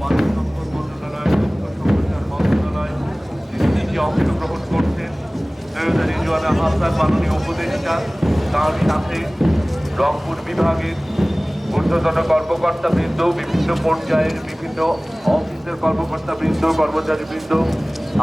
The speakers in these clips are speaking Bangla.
মানব সম্পদ মন্ত্রণালয় তথ্য সম্প্রচার মন্ত্রণালয় তিনি অংশগ্রহণ করছেন সৈয়দ রিজওয়ানা হাসান মাননীয় উপদেষ্টা তার সাথে রংপুর বিভাগের ঊর্ধ্বতন কর্মকর্তা বৃন্দ বিভিন্ন পর্যায়ের বিভিন্ন অফিসের কর্মকর্তা বৃন্দ কর্মচারী বৃন্দ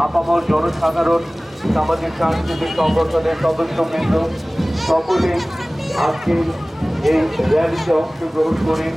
আপামর জনসাধারণ সামাজিক সাংস্কৃতিক সংগঠনের সদস্য বৃন্দ সকলে আজকে এই র্যালিতে অংশগ্রহণ করে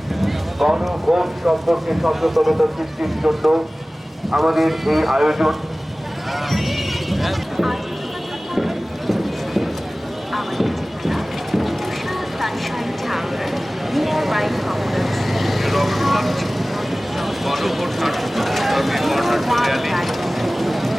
গণভোট সম্পর্কে সচেতনতা সৃষ্টির জন্য আমাদের এই আয়োজন।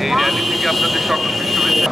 এই র্যালি আপনাদের সকলকে শুভেচ্ছা।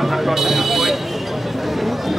আমরা সচেতন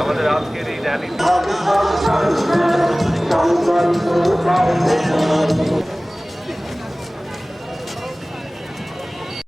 আমাদের আজকের এই র্যালি